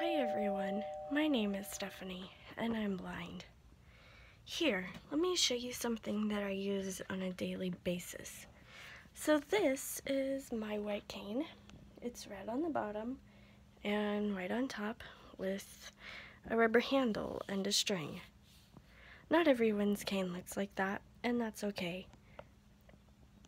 Hi everyone, my name is Stephanie and I'm blind. Here, let me show you something that I use on a daily basis. So this is my white cane. It's red on the bottom and white on top with a rubber handle and a string. Not everyone's cane looks like that, and that's okay.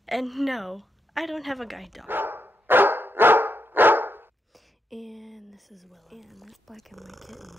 And no, I don't have a guide dog. And this is Willow. And this black and white kitten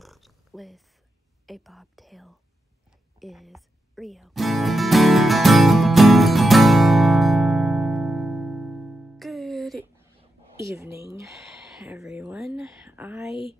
with a bobtail is Rio. Good evening, everyone. I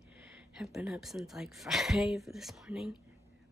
have been up since like 5 this morning.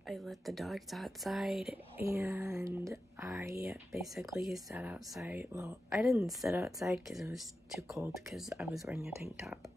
I let the dogs outside and I basically sat outside. Well, I didn't sit outside because it was too cold because I was wearing a tank top.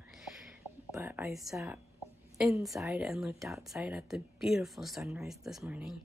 But I sat inside and looked outside at the beautiful sunrise this morning.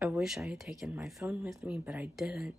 I wish I had taken my phone with me, but I didn't.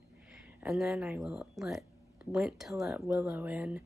And then I let went to let Willow in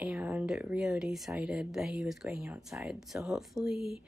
and Rio decided that he was going outside. So hopefully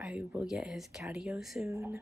I will get his catio soon.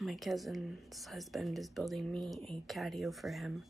My cousin's husband is building me a catio for him.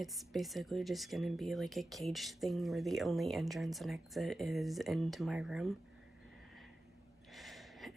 It's basically just gonna be like a cage thing where the only entrance and exit is into my room.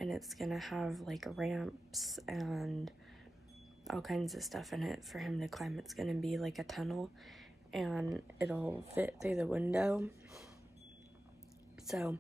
And it's gonna have like ramps and all kinds of stuff in it for him to climb. It's gonna be like a tunnel and it'll fit through the window so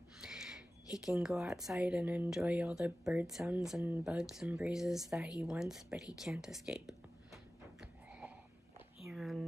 he can go outside and enjoy all the bird sounds and bugs and breezes that he wants, but he can't escape.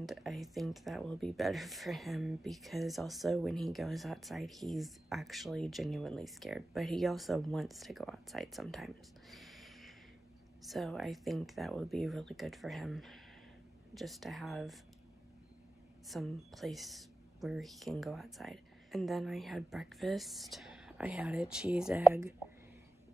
And I think that will be better for him because also when he goes outside, he's actually genuinely scared, but he also wants to go outside sometimes. So I think that will be really good for him just to have some place where he can go outside. And then I had breakfast. I had a cheese egg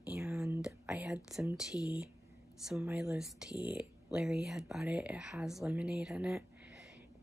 and I had some tea, some Milo's tea. Larry had bought it. It has lemonade in it.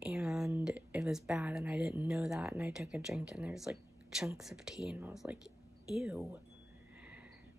And it was bad and I didn't know that and I took a drink and there's like chunks of tea and I was like, ew.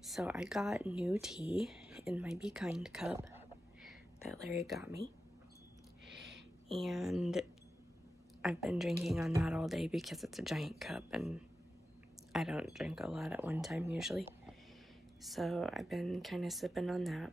So I got new tea in my Be Kind cup that Larry got me. And I've been drinking on that all day because it's a giant cup and I don't drink a lot at one time usually. So I've been kind of sipping on that.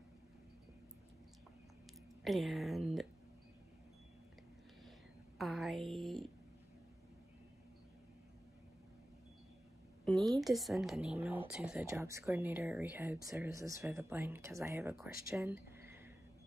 And I need to send an email to the jobs coordinator at Rehab Services for the Blind because I have a question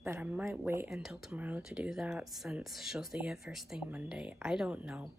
but I might wait until tomorrow to do that since she'll see it first thing Monday. I don't know.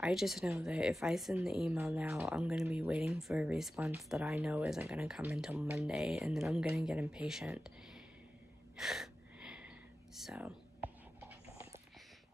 I just know that if I send the email now, I'm going to be waiting for a response that I know isn't going to come until Monday, and then I'm going to get impatient. so,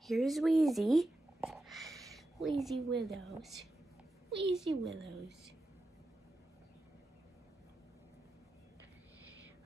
here's Wheezy. Wheezy Willows. Wheezy Willows.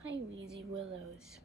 Hi, Wheezy Willows.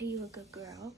Are you a good girl?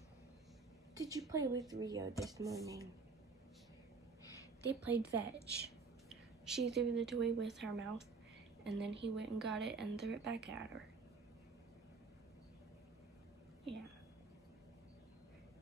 Did you play with Rio this morning? They played fetch. She threw the toy with her mouth, and then he went and got it and threw it back at her. Yeah.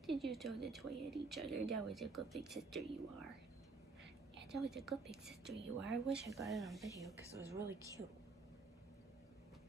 Did you throw the toy at each other? That was a good big sister you are. That was a good big sister you are. I wish I got it on video because it was really cute.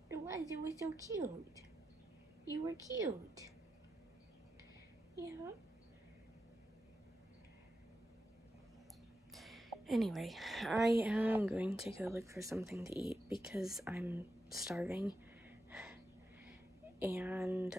It was, it was so cute. You were cute. Yeah. Anyway, I am going to go look for something to eat because I'm starving. And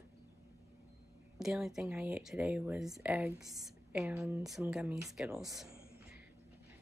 the only thing I ate today was eggs and some gummy Skittles.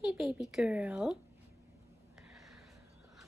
Hey, baby girl.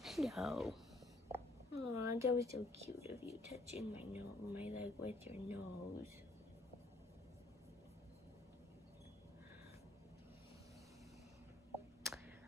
Hello. Aw, that was so cute of you touching my nose, my leg with your nose.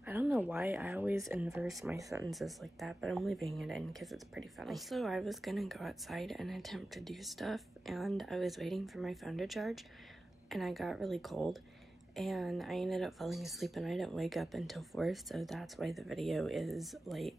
I don't know why I always inverse my sentences like that, but I'm leaving it in because it's pretty funny. Also, I was gonna go outside and attempt to do stuff, and I was waiting for my phone to charge, and I got really cold, and I ended up falling asleep and I didn't wake up until 4, so that's why the video is late.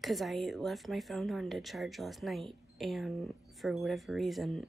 Because I left my phone on to charge last night, and for whatever reason,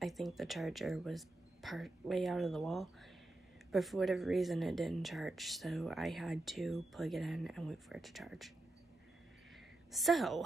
I think the charger was part way out of the wall. But for whatever reason, it didn't charge, so I had to plug it in and wait for it to charge. So,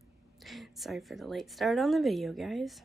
sorry for the late start on the video, guys.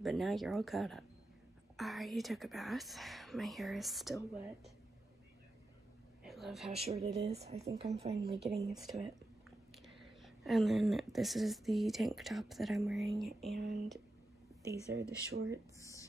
But now you're all caught up. I took a bath. My hair is still wet. I love how short it is. I think I'm finally getting used to it. And then this is the tank top that I'm wearing, and these are the shorts.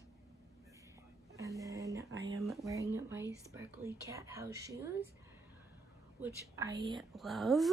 And then I am wearing my sparkly cat house shoes, which I love.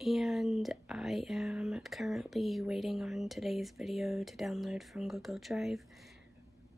And I am currently waiting on today's video to download from Google Drive.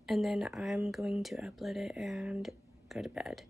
And then I'm going to upload it and go to bed.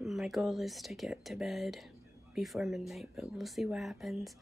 My goal is to get to bed before midnight, but we'll see what happens.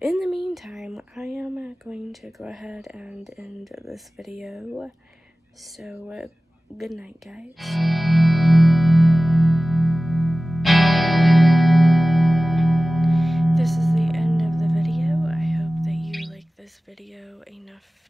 In the meantime, I am going to go ahead and end this video. So, uh, good night, guys.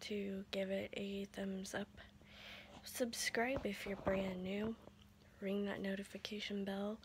To give it a thumbs up. Subscribe if you're brand new. Ring that notification bell.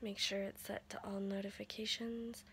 Make sure it's set to all notifications.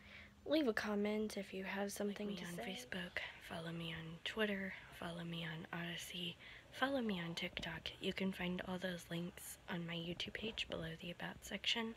Leave a comment if you have something like to on say. Facebook. Follow me on Twitter. Follow me on Odysee. Follow me on TikTok. You can find all those links on my YouTube page below the About section.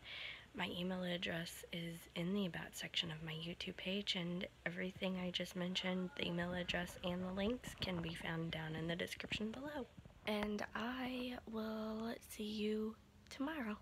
My email address is in the About section of my YouTube page, and everything I just mentioned, the email address and the links, can be found down in the description below. And I will see you tomorrow.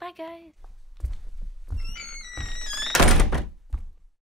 Bye, guys.